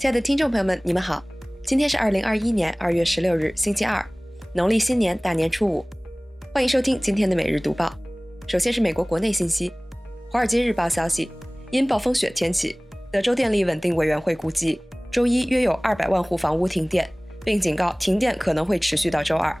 亲爱的听众朋友们，你们好，今天是二零二一年二月十六日，星期二，农历新年大年初五，欢迎收听今天的每日读报。首先是美国国内信息，《华尔街日报》消息，因暴风雪天气，德州电力稳定委员会估计，周一约有二百万户房屋停电，并警告停电可能会持续到周二。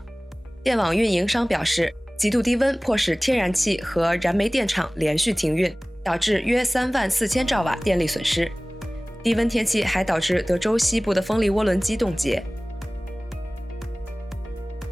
电网运营商表示，极度低温迫使天然气和燃煤电厂连续停运，导致约三万四千兆瓦电力损失。低温天气还导致德州西部的风力涡轮机冻结。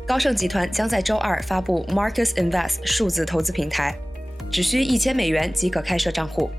高盛集团将在周二发布 Marcus Invest 数字投资平台，只需一千美元即可开设账户。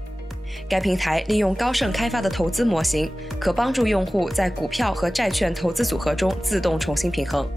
该平台利用高盛开发的投资模型，可帮助用户在股票和债券投资组合中自动重新平衡。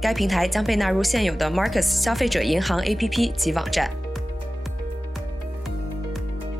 该平台将被纳入现有的 Marcus 消费者银行 APP 及网站。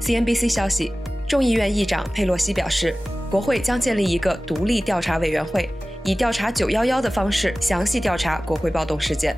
CNBC 消息。众议院议长佩洛西表示，国会将建立一个独立调查委员会，以调查911的方式详细调查国会暴动事件。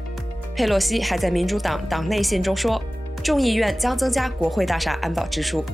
佩洛西还在民主党党内信中说，众议院将增加国会大厦安保支出。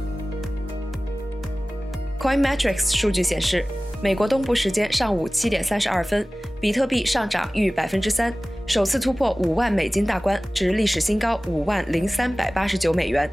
Coinmetrics 数据显示，美国东部时间上午七点三十二分，比特币上涨逾百分之三，首次突破五万美金大关，至历史新高五万零三百八十九美元。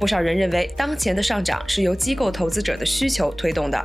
不少人认为，当前的上涨是由机构投资者的需求推动的，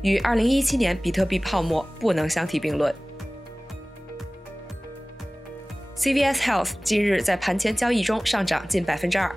与2017年比特币泡沫不能相提并论。CVS Health 近日在盘前交易中上涨近百分之二，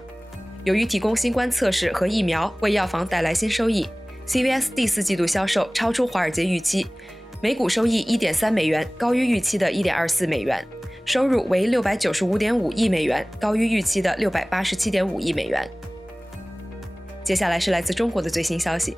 由于提供新冠测试和疫苗为药房带来新收益，CVS 第四季度销售超出华尔街预期，每股收益1.3美元，高于预期的1.24美元，收入为695.5亿美元，高于预期的687.5亿美元。接下来是来自中国的最新消息。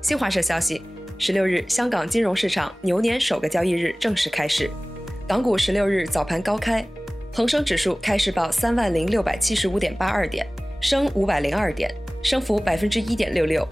新华社消息，十六日，香港金融市场牛年首个交易日正式开市。港股十六日早盘高开，恒生指数开市报三万零六百七十五点八二点，升五百零二点，升幅百分之一点六六。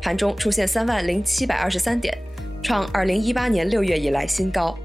盘中出现三万零七百二十三点，创二零一八年六月以来新高。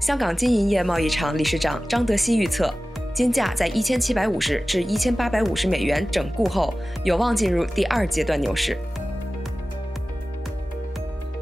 香港金银业贸易场理事长张德熙预测。金价在一千七百五十至一千八百五十美元整固后，有望进入第二阶段牛市。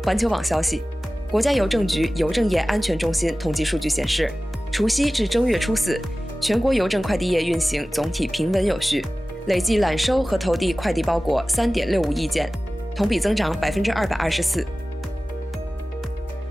环球网消息，国家邮政局邮政业安全中心统计数据显示，除夕至正月初四，全国邮政快递业运行总体平稳有序，累计揽收和投递快递包裹三点六五亿件，同比增长百分之二百二十四。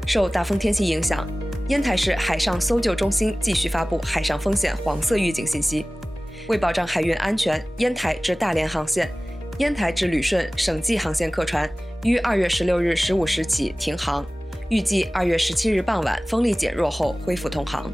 受大风天气影响。烟台市海上搜救中心继续发布海上风险黄色预警信息。为保障海运安全，烟台至大连航线、烟台至旅顺省际航线客船于二月十六日十五时起停航，预计二月十七日傍晚风力减弱后恢复通航。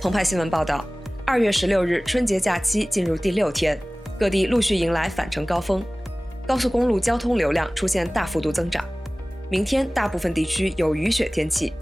澎湃新闻报道，二月十六日春节假期进入第六天，各地陆续迎来返程高峰，高速公路交通流量出现大幅度增长。明天大部分地区有雨雪天气，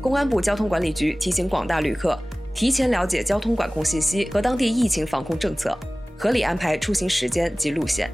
公安部交通管理局提醒广大旅客提前了解交通管控信息和当地疫情防控政策，合理安排出行时间及路线。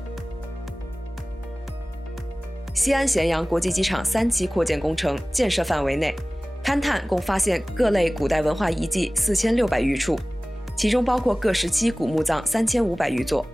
西安咸阳国际机场三期扩建工程建设范围内，勘探共发现各类古代文化遗迹四千六百余处，其中包括各时期古墓葬三千五百余座。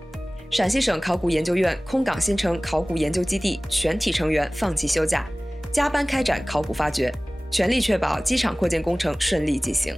陕西省考古研究院空港新城考古研究基地全体成员放弃休假。加班开展考古发掘，全力确保机场扩建工程顺利进行。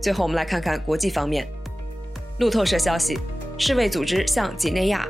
最后，我们来看看国际方面。路透社消息，世卫组织向几内亚、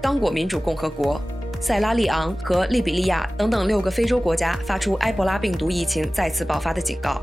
刚果民主共和国、塞拉利昂和利比利亚等等六个非洲国家发出埃博拉病毒疫情再次爆发的警告。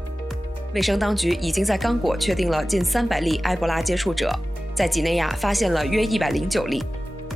卫生当局已经在刚果确定了近三百例埃博拉接触者，在几内亚发现了约一百零九例。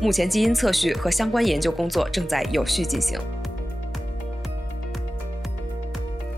目前，基因测序和相关研究工作正在有序进行。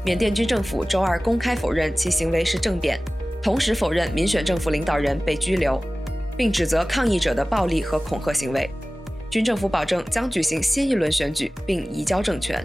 缅甸军政府周二公开否认其行为是政变，同时否认民选政府领导人被拘留，并指责抗议者的暴力和恐吓行为。军政府保证将举行新一轮选举并移交政权。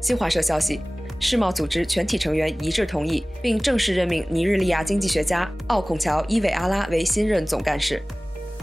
新华社消息，世贸组织全体成员一致同意并正式任命尼日利亚经济学家奥孔乔伊韦阿拉为新任总干事。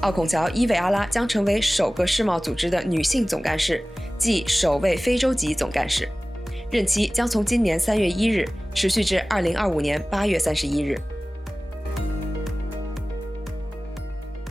奥孔乔伊韦阿拉将成为首个世贸组织的女性总干事。即首位非洲籍总干事，任期将从今年三月一日持续至二零二五年八月三十一日。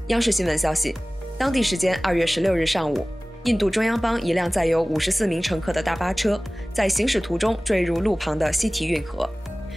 央视新闻消息，当地时间二月十六日上午，印度中央邦一辆载有五十四名乘客的大巴车在行驶途中坠入路旁的西提运河。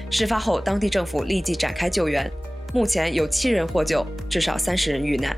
事发后，当地政府立即展开救援，目前有七人获救，至少三十人遇难。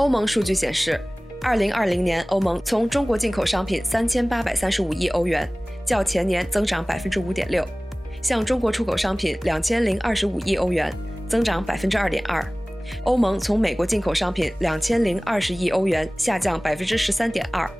欧盟数据显示，二零二零年欧盟从中国进口商品三千八百三十五亿欧元，较前年增长百分之五点六；向中国出口商品两千零二十五亿欧元，增长百分之二点二。欧盟从美国进口商品两千零二十亿欧元，下降百分之十三点二；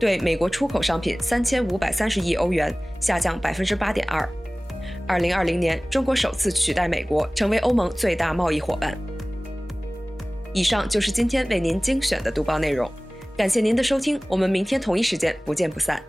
对美国出口商品三千五百三十亿欧元，下降百分之八点二。二零二零年，中国首次取代美国成为欧盟最大贸易伙伴。以上就是今天为您精选的读报内容，感谢您的收听，我们明天同一时间不见不散。